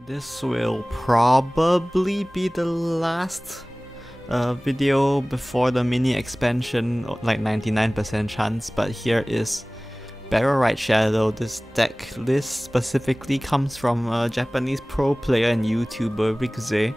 This will probably be the last uh, video before the mini expansion, like 99% chance, but here is Burial Rite Shadow. This deck list specifically comes from a Japanese pro player and YouTuber Rigze,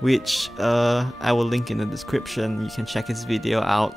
which uh, I will link in the description. You can check his video out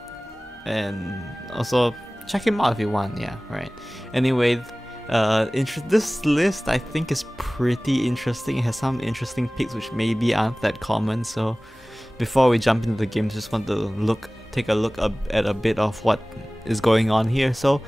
and also check him out if you want, yeah, right. Anyway, uh, this list I think is pretty interesting. It has some interesting picks which maybe aren't that common. So before we jump into the game, just want to look, take a look at a bit of what is going on here. So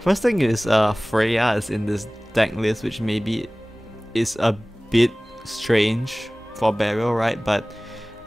first thing is uh, Freya is in this deck list, which maybe is a bit strange for Burial Rite? but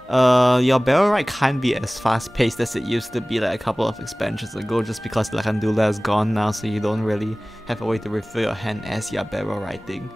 uh, your burial rite can't be as fast paced as it used to be like a couple of expansions ago just because Lacandula is gone now so you don't really have a way to refill your hand as you're barrel riding.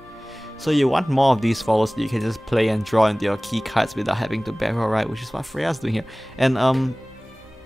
So you want more of these follows that you can just play and draw into your key cards without having to burial rite which is what Freya's doing here. And um,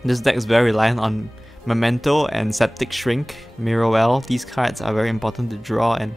this deck is very reliant on Memento and Septic Shrink, Mirowell. These cards are very important to draw and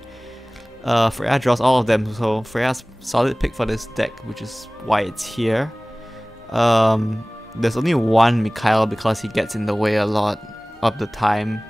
uh, Freya draws all of them so Freya's solid pick for this deck which is why it's here. Um, there's only one Mikhail because he gets in the way a lot of the time.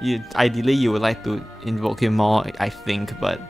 You, ideally, you would like to invoke him more, I think, but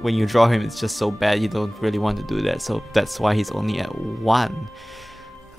when you draw him, it's just so bad you don't really want to do that. So that's why he's only at one.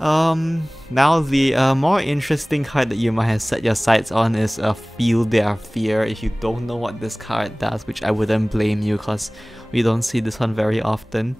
Um, now the uh, more interesting card that you might have set your sights on is uh, Feel Their Fear. If you don't know what this card does, which I wouldn't blame you because we don't see this one very often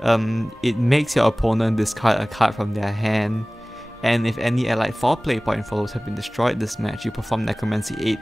um, it makes your opponent discard a card from their hand, and if any allied 4 play point follows have been destroyed this match, you perform Necromancy 8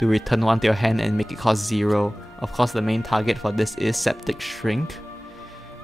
to return one to your hand and make it cost 0. Of course, the main target for this is Septic Shrink.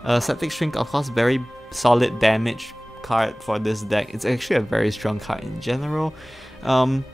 Uh, Septic Shrink, of course, very solid damage card for this deck. It's actually a very strong card in general. Um,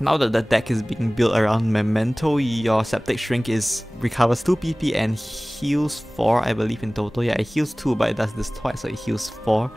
now that the deck is being built around Memento, your Septic Shrink is recovers 2 PP and heals 4 I believe in total. Yeah, it heals 2 but it does this twice so it heals 4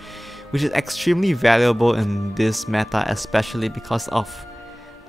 which is extremely valuable in this meta especially because of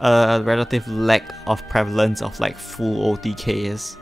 a relative lack of prevalence of like full OTKs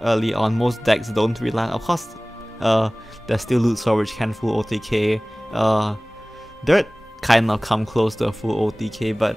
early on. Most decks don't rely of course uh, there's still Loot Sword which can full OTK. Uh, Dirt kind of come close to a full OTK but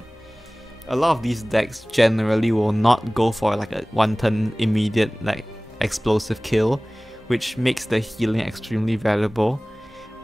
a lot of these decks generally will not go for like a one turn immediate like explosive kill, which makes the healing extremely valuable.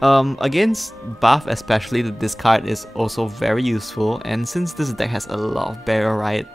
Um, against buff especially, the discard is also very useful, and since this deck has a lot of burial rite,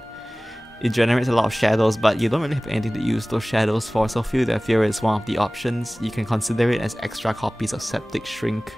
it generates a lot of shadows, but you don't really have anything to use those shadows for, so Feel Their Fear is one of the options. You can consider it as extra copies of Septic Shrink.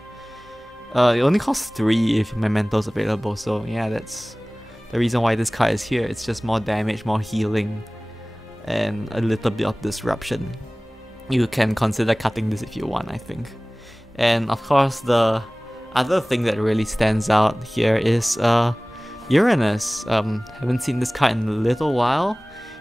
Uh, it only costs 3 if Memento's available, so yeah, that's the reason why this card is here. It's just more damage, more healing, and a little bit of disruption. You can consider cutting this if you want, I think. And of course, the other thing that really stands out here is uh, Uranus. Um, haven't seen this card in a little while.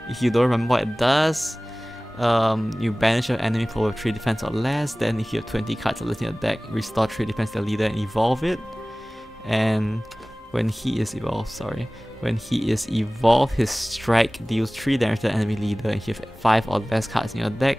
If you don't remember what it does, um, you banish your enemy for with 3 defense or less, then if you have 20 cards left in your deck, restore 3 defense to the leader and evolve it. And when he is evolved, sorry. When he is evolved, his strike deals 3 damage to the enemy leader. If you have 5 or less cards in your deck,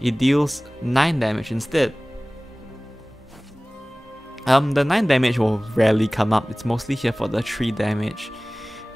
it deals 9 damage instead. Um, the 9 damage will rarely come up, it's mostly here for the 3 damage.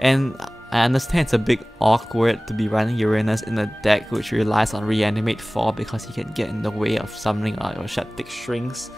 And I understand it's a bit awkward to be running Uranus in a deck which relies on Reanimate 4 because he can get in the way of summoning out your Shrinks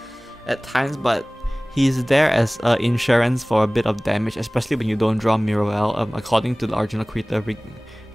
at times, but He's there as uh, insurance for a bit of damage, especially when you don't draw Mirowell. Um, according to the original creator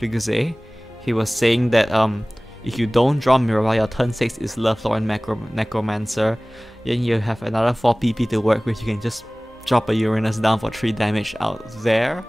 Rigze, he was saying that um, if you don't draw Mirowell, your turn 6 is Lovelorn Necro Necromancer, then you have another 4 PP to work with. You can just drop a Uranus down for 3 damage out there.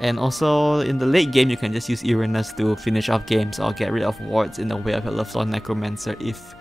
And also, in the late game, you can just use Uranus to finish off games or get rid of wards in the way of a Lovelorn Necromancer if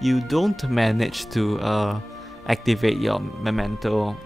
you don't manage to uh, activate your memento.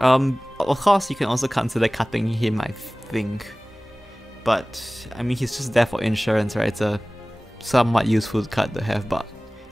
Um, of course, you can also consider cutting him, I think. But, I mean, he's just there for insurance, right? It's a somewhat useful cut to have, but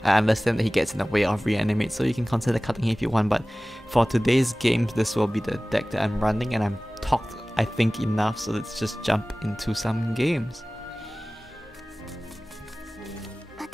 I understand that he gets in the way of reanimate, so you can consider cutting him if you want. But for today's game, this will be the deck that I'm running, and I'm talked, I think, enough, so let's just jump into some games.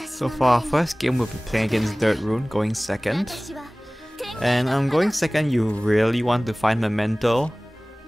So for our first game, we'll be playing against Dirt Rune, going second. And I'm going second, you really want to find Memento.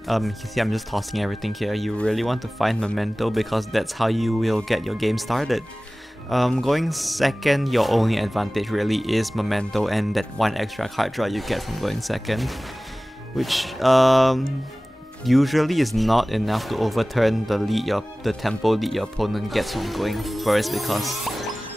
Um, you see I'm just tossing everything here. You really want to find Memento because that's how you will get your game started. Um, going second, your only advantage really is Memento and that one extra card draw you get from going second. Which um, usually is not enough to overturn the lead your the tempo lead your opponent gets from going first because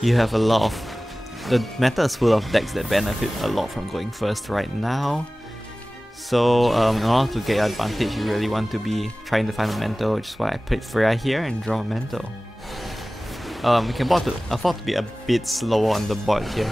you have a lot of... The meta is full of decks that benefit a lot from going first right now. So um, in order to get advantage, you really want to be trying to find a Memento, which is why I played Freya here and draw Memento. Um, we can to, afford to be a bit slower on the board here.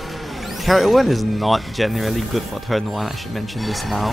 Carrot 1 is not generally good for turn 1, I should mention this now.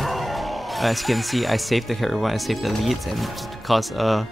As you can see, I saved the Carrot 1, I saved the leads, and just because uh,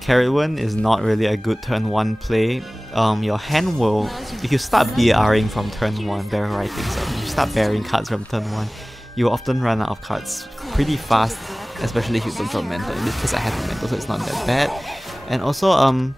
Carrot 1 is not really a good turn 1 play, um, your hand will, if you start BRing from turn 1, barrel writing, so if you start burying cards from turn 1, you often run out of cards pretty fast, especially if you don't draw mental. In this case I have a mental so it's not that bad. And also, um,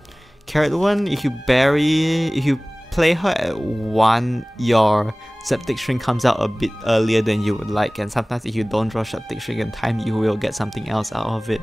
Carrot 1, if you bury, if you play her at 1, your Septic Shrink comes out a bit earlier than you would like and sometimes if you don't draw Septic Shrink in time, you will get something else out of it.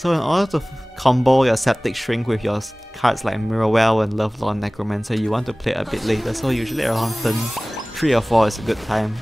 So in order to combo your Septic Shrink with your cards like Mirrorwell and Lovelorn Necromancer, you want to play a bit later, so usually around turn 3 or 4 is a good time.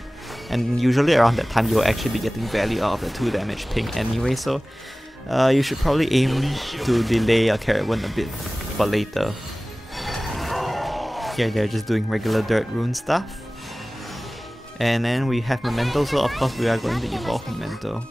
And usually around that time you'll actually be getting value out of the 2 damage ping anyway, so uh, you should probably aim to delay your Carrot 1 a bit for later. Here they're just doing regular Dirt Rune stuff. And then we have Memento, so of course we are going to evolve Memento.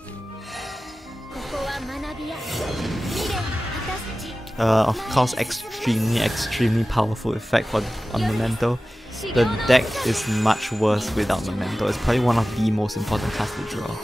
Uh, of course, extremely, extremely powerful effect for on Memento. The deck is much worse without Memento. It's probably one of the most important cards to draw.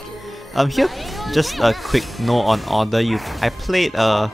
Um, here, just a quick note on order. You, I played uh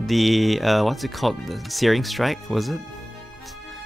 the uh what's it called? The Searing Strike was it?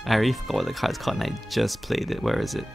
I already forgot what the card's called, and I just played it. Where is it?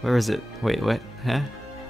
Where is it? Wait, what? Huh?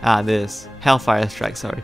Ah, this Hellfire Strike. Sorry.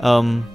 Um,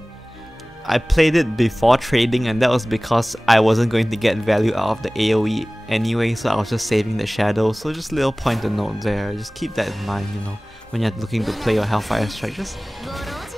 I played it before trading and that was because I wasn't going to get value out of the AoE anyway so I was just saving the shadow. So just little pointer note there just keep that in mind you know when you're looking to play your Hellfire Strike just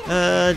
uh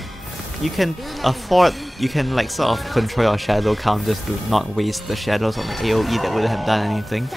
you can afford you can like sort of control your shadow count just to not waste the shadows on the AoE that wouldn't have done anything.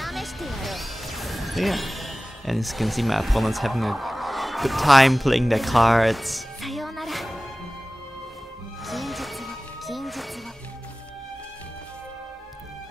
Yeah and as you can see my opponent's having a good time playing their cards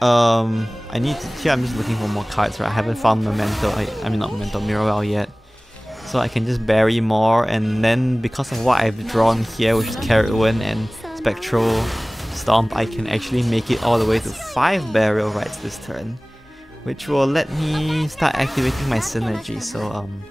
Um, I need to, here I'm just looking for more cards, right? I haven't found Memento, I, I mean not Memento, Mirrorwell yet. So I can just bury more and then because of what I've drawn here, which is Carrot and Spectral Stomp, I can actually make it all the way to 5 Burial Rites this turn. Which will let me start activating my synergy, so um,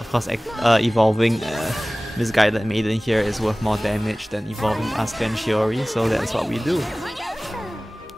of course uh, evolving uh, Misguided Maiden here is worth more damage than evolving Asuka and Shiori, so that's what we do.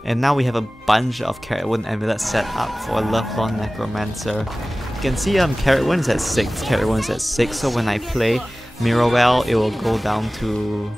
And now we have a bunch of Carrot 1 amulets set up for Lovelorn Necromancer. You can see um, Carrot 1 is at 6, Carrot 1 is at 6, so when I play Mirrorwell, it will go down to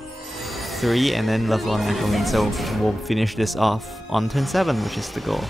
3, and then Lovelorn Necromancer will finish this off on turn 7, which is the goal.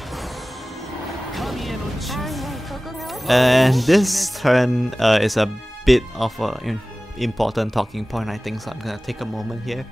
And this turn uh, is a bit of an important talking point I think, so I'm gonna take a moment here.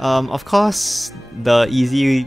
Um, of course, the easy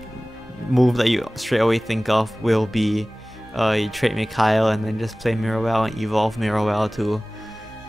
move that you straight away think of will be uh, you trade Mikael and then just play Mirrorwell and evolve Mirrorwell to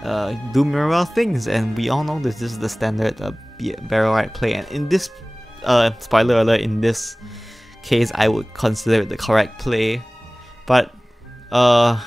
uh, do Mirrorwell things. And we all know this, this is the standard uh, Burial Rite play. And in this, uh, spoiler alert, in this case, I would consider it the correct play. But uh,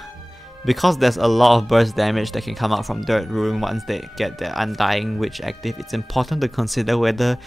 because there's a lot of burst damage that can come out from Dirt Rune once they get their Undying Witch active, it's important to consider whether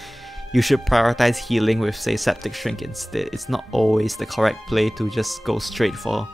you should prioritize healing with say Septic Shrink instead. It's not always the correct play to just go straight for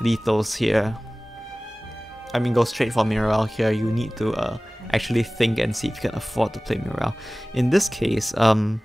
lethals here. I mean go straight for Mirrorwell here, you need to uh, actually think and see if you can afford to play Mirrorwell. In this case, um,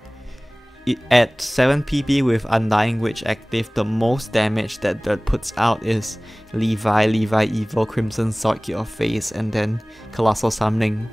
it, at 7 PP with Undying Witch active, the most damage that that puts out is Levi, Levi Evil, Crimson Sword, Your Face, and then Colossal Summoning,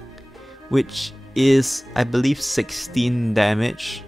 which is, I believe, 16 damage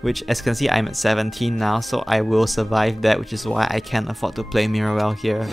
which as you can see I'm at 17 now so I will survive that which is why I can't afford to play Miravel here.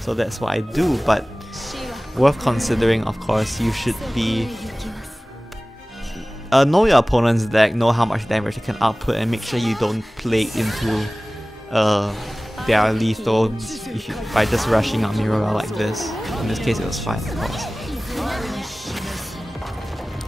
So that's what I do but worth considering of course you should be uh, know your opponent's deck, know how much damage they can output and make sure you don't play into uh, their lethal by just rushing on Miravel like this. In this case it was fine of course.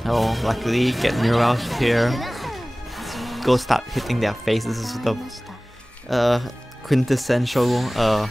Oh, luckily get Miravel here go start hitting their faces. Is the uh, quintessential uh,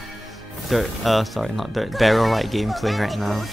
dirt, uh, sorry, not dirt, burial rite gameplay right now.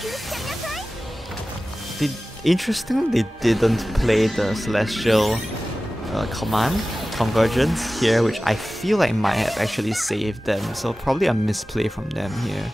Did, interestingly, they didn't play the Celestial uh, command convergence here, which I feel like might have actually saved them. So probably a misplay from them here.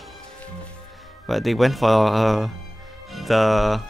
But they went for uh, the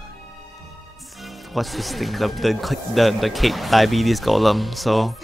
what's this thing? The the the, the cake diabetes golem. So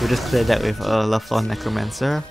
we'll just clear that with a uh, Necromancer.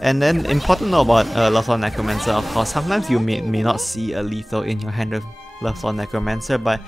And then important note about uh, Lovelorn Necromancer, of course, sometimes you may, may not see a lethal in your hand of Lovelorn Necromancer, but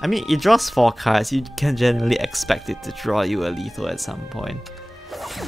I mean, it draws 4 cards, you can generally expect it to draw you a lethal at some point.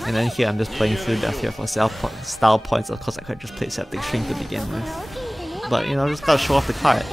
And then here I'm just playing through Death here for style points, of course I could just play Septic Shrink to begin with. But you know, just gotta show off the card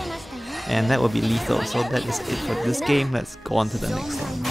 and that will be lethal. So that is it for this game. Let's go on to the next one.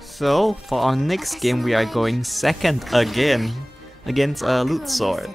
So for our next game, we are going second again against uh, Loot Sword.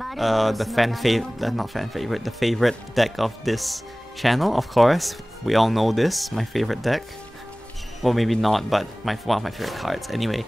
Uh, the fan favorite, uh, not fan favorite, the favorite deck of this channel, of course. We all know this, my favorite deck. Well, maybe not, but my one of my favorite cards. Anyway,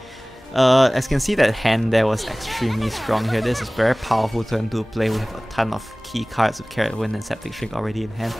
uh, as you can see that hand there was extremely strong here. This is very powerful turn to play. We have a ton of key cards with Carrot Wind and Septic Shrink already in hand.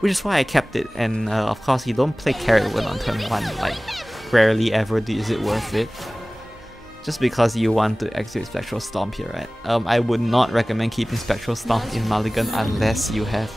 Which is why I kept it. And uh, of course you don't play Carrot Wind on turn 1. Like rarely ever is it worth it. Just because you want to activate Spectral Stomp here, right? Um, I would not recommend keeping Spectral Stomp in Mulligan unless you have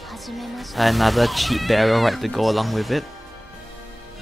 another cheap burial rite to go along with it.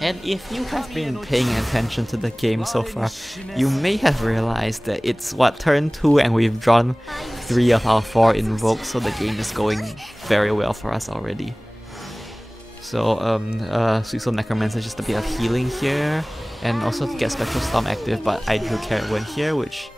And if you have been paying attention to the game so far, you may have realized that it's what turn 2 and we've drawn 3 of our 4 invokes, so the game is going very well for us already. So um, uh, Soul Necromancer just a bit of healing here, and also to get Spectral Storm active, but I drew Carrot Wind here, which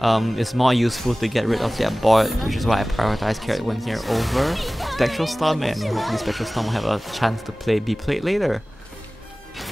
um, is more useful to get rid of their board, which is why I prioritize Carrot Wind here over Spectral Storm, and hopefully Spectral Storm will have a chance to play be played later.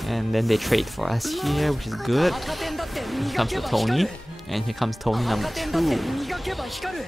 And then they trade for us here, which is good. Here comes the Tony. And here comes Tony number 2.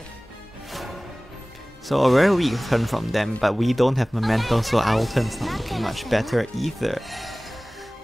So a very weak turn from them, but we don't have Memento, so our turn's not looking much better either.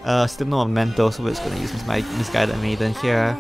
Uh, still no Memento, so we're just gonna use my Misguided Maiden here.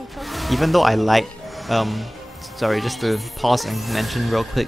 Even though I like, um, sorry, just to pause and mention real quick,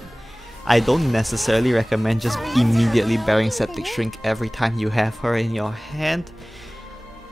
I don't necessarily recommend just immediately bearing Septic Shrink every time you have her in your hand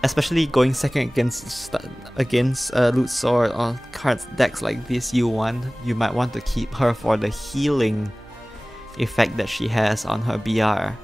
especially going second against against uh, Loot Sword or cards decks like this you want, you might want to keep her for the healing effect that she has on her BR.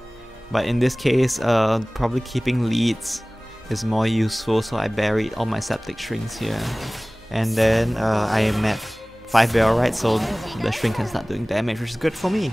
But in this case, uh, probably keeping leads is more useful, so I buried all my Septic Shrinks here. And then uh, I am at 5 burial rite, so the Shrink can start doing damage, which is good for me.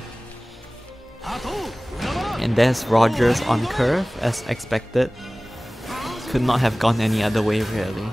And there's Rogers on curve, as expected could not have gone any other way really.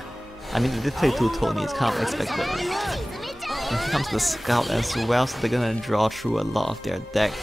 I mean, they did play two Tonys, kind of expected. And here comes the Scout as well, so they're gonna draw through a lot of their deck.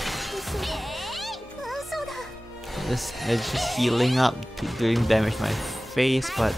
This, they're just healing up, doing damage to my face, but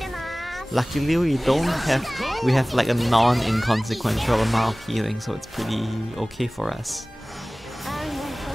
luckily we don't have, we have like a non-inconsequential amount of healing, so it's pretty okay for us.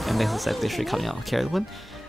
And there's a Septic coming out of Carrot Wind.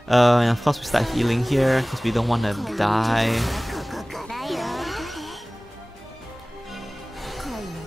Uh, and of course we start healing here because we don't want to die.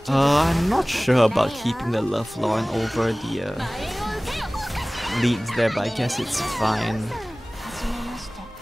Uh, I'm not sure about keeping the Lovelorn over the uh, leads there, but I guess it's fine.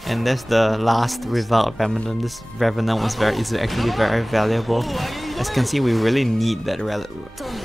And that's the last Revolt Revenant. This Revenant was very is actually very valuable. As you can see, we really need that Re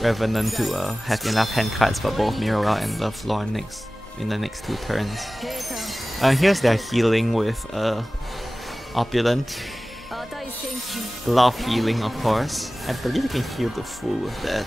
Revenant to uh, have enough hand cards for both Miravel and Lovelorn next in the next two turns. Uh, here's their healing with uh, Opulent. A lot of healing of course. I believe you can heal the fool with that.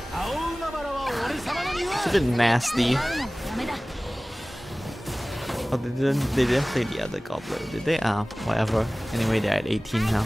It's a bit nasty. Oh, they didn't. They didn't play the other goblet, did they? Ah, whatever. Anyway, they're at 18 now.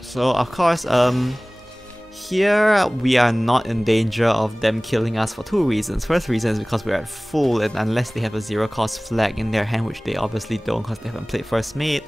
So of course, um, here we are not in danger of them killing us for two reasons. First reason is because we're at full, and unless they have a zero cost flag in their hand, which they obviously don't because they haven't played first mate,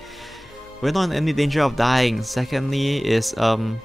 we're not in any danger of dying. Secondly, is um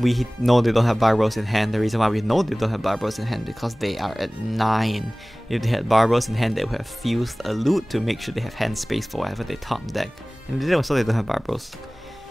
we know they don't have Barbaros in hand. The reason why we know they don't have Barbaros in hand because they are at 9. If they had Barbaros in hand, they would have fused a loot to make sure they have hand space for whatever they top deck. And they also they don't have Barbaros.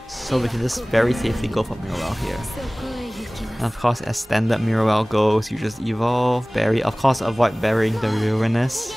So we can just very safely go for Miravel here. And of course, as standard Miravel goes, you just evolve, bury. Of course, avoid burying the Uranus.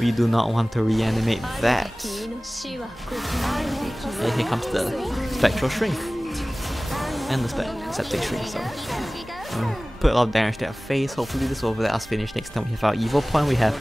We do not want to reanimate that. And here comes the Spectral Shrink and the septic shrink, so um, put a lot of damage to our face. Hopefully this will let us finish next time we have our evil point. We have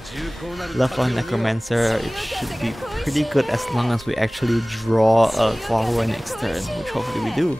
Lovelorn Necromancer. It should be pretty good as long as we actually draw a follower next turn, which hopefully we do.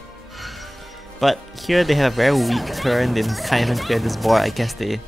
But here they have a very weak turn, they can't even clear this board. I guess they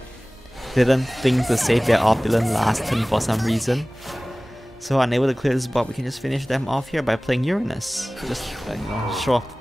didn't think to save their opulent last turn for some reason. So unable to clear this board, we can just finish them off here by playing Uranus. Just, uh, you know, show off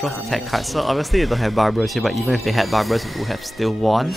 Draws attack card. So obviously they don't have Barbaros here, but even if they had Barbaros, we would have still won.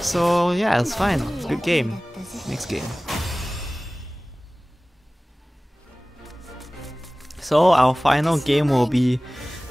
So yeah, it's fine. Good game. Next game. So our final game will be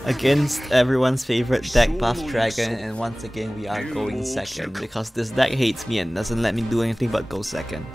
against everyone's favorite deck Buff Dragon and once again we are going second because this deck hates me and doesn't let me do anything but go second.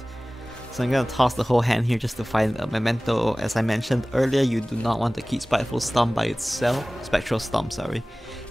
So I'm gonna toss the whole hand here just to find a memento. As I mentioned earlier, you do not want to keep Spiteful Stomp by itself, Spectral Stomp, sorry,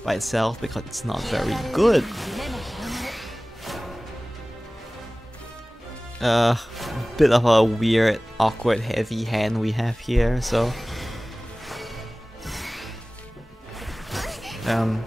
by itself because it's not very good. Uh, bit of a weird, awkward, heavy hand we have here, so... Um,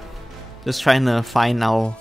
just trying to find our...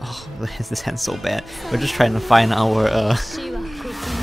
Oh, this hand's so bad. We're just trying to find our, uh,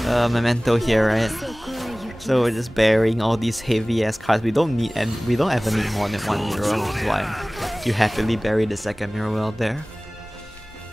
uh, memento here, right? So we're just burying all these heavy ass cards. We don't need and we don't ever need more than one mirror, which is why you happily bury the second mirror well there.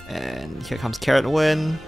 And here comes Carrot Wind.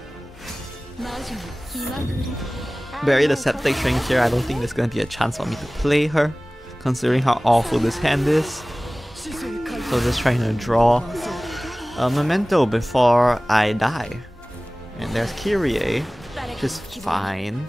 Bury the Septic Shrink here. I don't think there's gonna be a chance for me to play her, considering how awful this hand is. So just trying to draw a memento before I die. And there's Kyrie which is fine.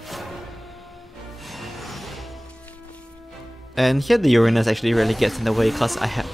And here the Uranus actually really gets in the way because I have...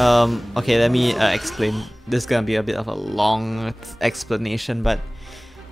Um, okay, let me uh, explain. This is gonna be a bit of a long explanation, but...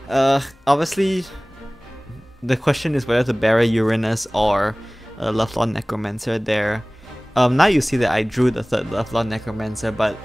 Uh, obviously, the question is whether to bury Uranus or uh, Lovelorn Necromancer there. Um, now you see that I drew the third Lovelorn Necromancer, but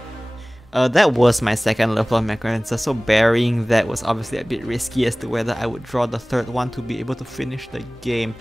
uh, that was my second level of Necromancer, so burying that was obviously a bit risky as to whether I would draw the third one to be able to finish the game.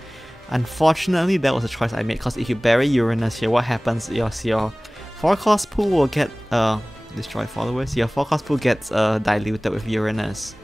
Unfortunately, that was a choice I made because if you bury Uranus here, what happens is your 4 cost pool will get uh, destroy followers. Your 4 cost pool gets uh, diluted with Uranus.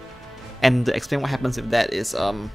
And to explain what happens with that is um,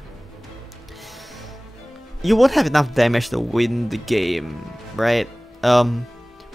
you won't have enough damage to win the game, right? Um,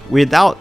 without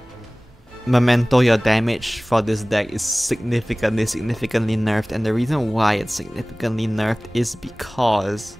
Memento, your damage for this deck is significantly, significantly nerfed, and the reason why it's significantly nerfed is because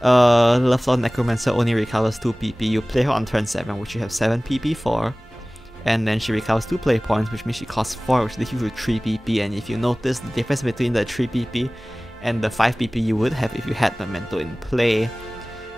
uh, Lovelorn Necromancer only recovers 2 PP. You play her on turn 7, which you have 7 PP for, and then she recovers 2 play points, which means she costs 4, which leaves you with 3 PP, and if you notice, the difference between the 3 PP and the 5 PP you would have if you had Memento in play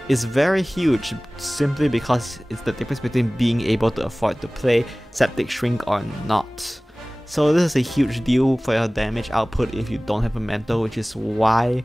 is very huge simply because it's the difference between being able to afford to play Septic Shrink or not. So this is a huge deal for your damage output if you don't have a Memento, which is why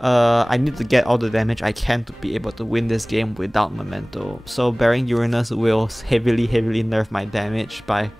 uh, I need to get all the damage I can to be able to win this game without Memento. So burying Uranus will heavily heavily nerf my damage by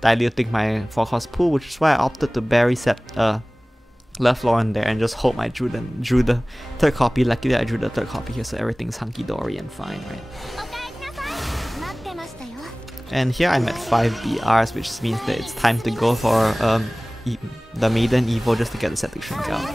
diluting my 4 cost pool, which is why I opted to bury Sept uh, Lovelorn there and just hope I drew the, drew the third copy. Luckily I drew the third copy here so everything's hunky-dory and fine, right? And here I'm at 5 BRs which means that it's time to go for um, e the Maiden Evo just to get the Septic Shrink out.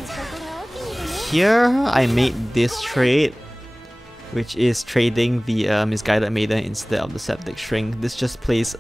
Here I made this trade which is trading the uh, Misguided Maiden instead of the Septic Shrink. This just plays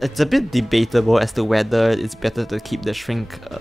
it's a bit debatable as to whether it's better to keep the shrink, uh,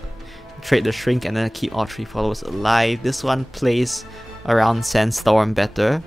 trade the shrink and then keep all three followers alive. This one plays around Sandstorm better.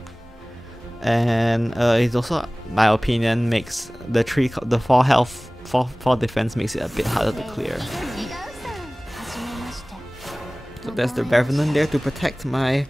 And uh, it's also, my opinion, makes the three, the 4 health, 4, four defense makes it a bit harder to clear. So there's the Revenant there to protect my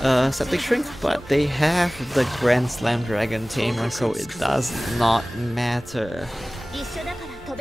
uh, Septic Shrink, but they have the Grand Slam Dragon Tamer, so it does not matter.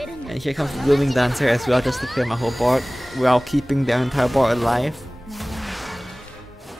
And here comes the Blooming Dancer as well, just to clear my whole board, while keeping their entire board alive.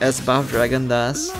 As Buff Dragon does.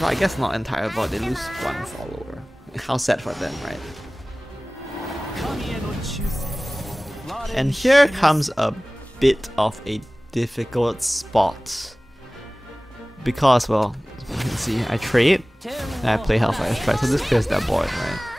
Well, I guess not entire board, they lose one follower. How sad for them, right? And here comes a bit of a difficult spot. Because, well, you can see, I trade, and I play Hellfire Strike, so this clears that board, right?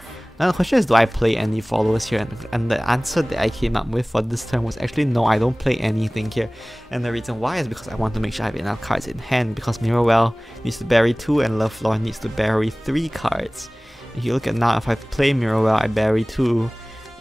Now the question is, do I play any followers here? And, and the answer that I came up with for this turn was actually no, I don't play anything here. And the reason why is because I want to make sure I have enough cards in hand, because Mirrorwell needs to bury 2 and Lovelorn needs to bury 3 cards. If you look at now, if I play Mirrorwell, I bury 2,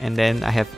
and then I have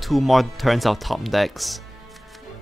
2 more turns of top decks.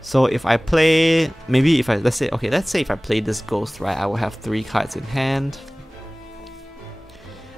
So if I play, maybe if I, let's say, okay, let's say if I play this Ghost, right, I will have 3 cards in hand.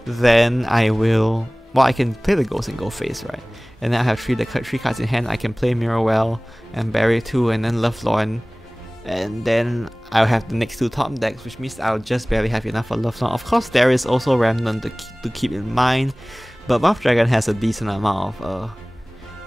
Then I will, well, I can play the Ghost and go face, right? And then I have 3, the, three cards in hand, I can play Mirrorwell and Bury 2 and then Lovelorn. And then I'll have the next two top decks, which means I'll just barely have enough for Lovelorn. Of course, there is also Remnant to, to keep in mind, but Buff Dragon has a decent amount of uh,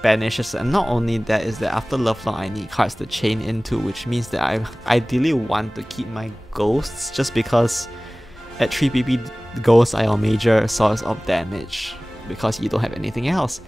banishes and not only that is that after Lovelorn I need cards to chain into which means that I ideally want to keep my ghosts just because at 3 PP ghosts are your major source of damage because you don't have anything else.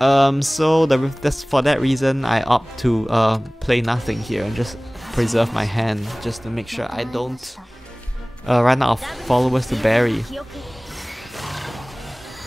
Um, so the, that's for that reason I opt to uh, play nothing here and just preserve my hand just to make sure I don't uh, run out of followers to bury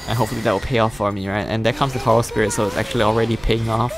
and hopefully that will pay off for me, right? And there comes the Coral Spirit, so it's actually already paying off.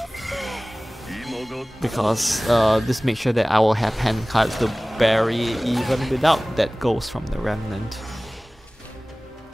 Because uh, this makes sure that I will have hand cards to bury even without that ghost from the Remnant.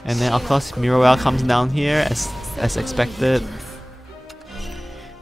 And then of course Mirrorwell comes down here as, as expected.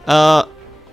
Uh,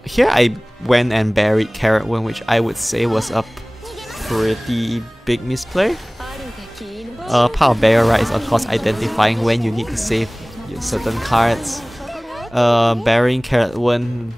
here I went and buried Carrot One, which I would say was a pretty big misplay. Uh, part of Burial Rite is of course identifying when you need to save certain cards. Uh, burying Carrot Wind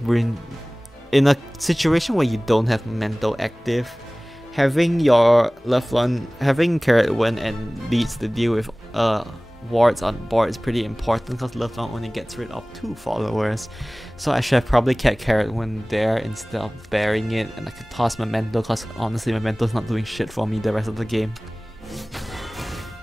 in a situation where you don't have mental active, having your loved one, having Carrot One and leads to deal with uh, wards on board is pretty important because Lovelorn only gets rid of two followers. So I should have probably kept Carrot Wind there instead of burying it and I could toss Memento because honestly Memento's not doing shit for me the rest of the game.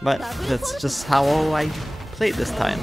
But that's just how I played this time.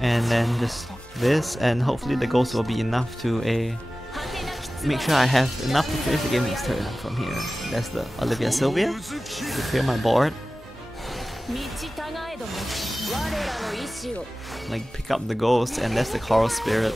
And then just this, and hopefully the ghost will be enough to a make sure I have enough to finish the game next turn from here. That's the Olivia Sylvia to clear my board. Like pick up the ghost and that's the Coral Spirit.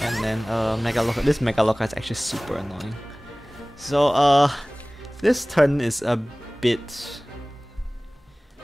And then uh, Mega This Mega Locker is actually super annoying. So, uh, this turn is a bit...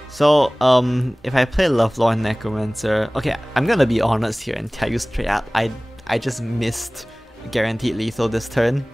So, um, if I play Lovelorn Necromancer... Okay, I'm gonna be honest here and tell you straight up, I, I just missed Guaranteed Lethal this turn.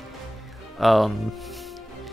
Um,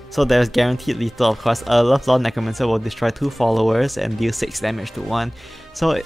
so there's Guaranteed Lethal, of course. Uh, Lovelorn Necromancer will destroy two followers and deal 6 damage to one. So,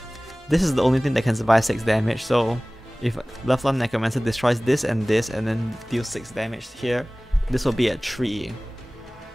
this is the only thing that can survive 6 damage, so... If Lovelorn Necromancer destroys this and this and then deals 6 damage here, this will be a 3.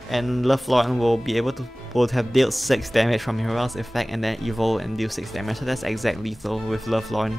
And Lovelorn will be able to will have dealt 6 damage from Mirrorwell's effect and then Evil and deal 6 damage, so that's exact lethal with Lovelorn.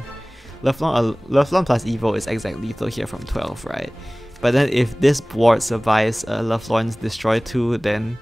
Lovelorn, uh, Lovelorn plus Evil is exact lethal here from 12, right? But then if this board survives uh, Lovelorn's Destroy 2, then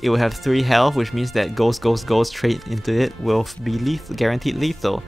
it will have 3 health, which means that Ghost, Ghost, Ghost trade into it will be lethal, guaranteed lethal.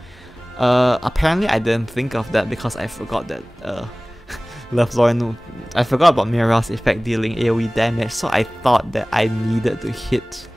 Uh, apparently I didn't think of that because I forgot that uh, Lovelorn, I forgot about Mirrorwell's effect dealing AoE damage, so I thought that I needed to hit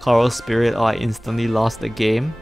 Coral Spirit or I instantly lost the game.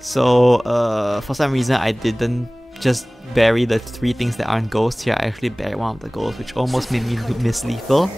So uh, for some reason I didn't just bury the three things that aren't ghosts here, I actually buried one of the ghosts which almost made me miss lethal.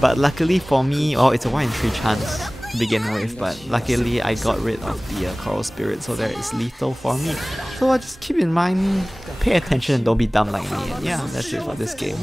But luckily for me, oh, it's a 1 in 3 chance to begin with, but luckily I got rid of the uh, Coral Spirit, so there is lethal for me. So uh, just keep in mind, pay attention and don't be dumb like me, and yeah, that's it for this game.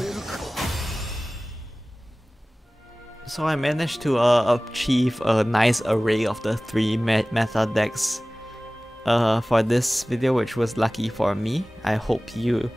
So I managed to uh, achieve a nice array of the three me meta decks uh, for this video, which was lucky for me. I hope you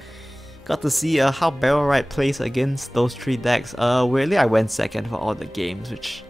got to see uh, how Burial Rite plays against those three decks. Uh, weirdly, I went second for all the games, which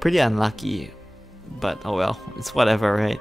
pretty unlucky, but oh well, it's whatever, right?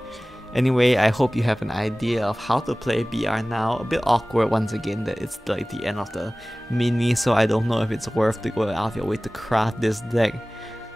Anyway, I hope you have an idea of how to play BR now. A bit awkward once again that it's like the end of the mini, so I don't know if it's worth to go out of your way to craft this deck.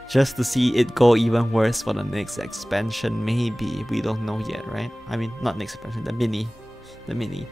Just to see it go even worse for the next expansion, maybe. We don't know yet, right? I mean, not next expansion, the mini. The mini.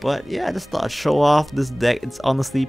But yeah, I just thought I'd show off this deck. It's honestly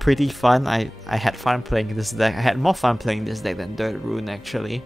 pretty fun. I, I had fun playing this deck. I had more fun playing this deck than Dirt Rune actually.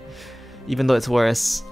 Even though it's worse.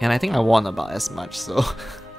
And I think I won about as much, so...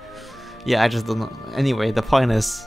yeah, I just don't know. Anyway, the point is...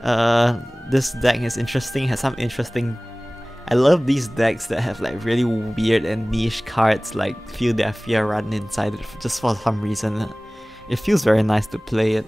Uh, this deck is interesting, has some interesting... I love these decks that have like really weird and niche cards like Feel Their Fear run inside it just for some reason. It feels very nice to play it.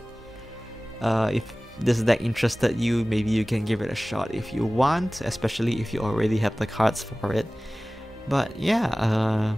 Uh, if this deck interested you, maybe you can give it a shot if you want, especially if you already have the cards for it. But yeah, uh,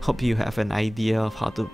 hope you have an idea of how to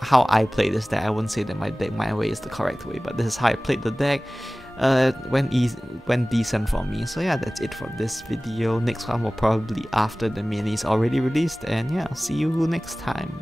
how I play this deck. I wouldn't say that my deck my way is the correct way, but this is how I played the deck. Uh, went easy, went decent for me. So yeah, that's it for this video. Next one will probably after the mini is already released, and yeah, see you next time.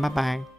Bye bye.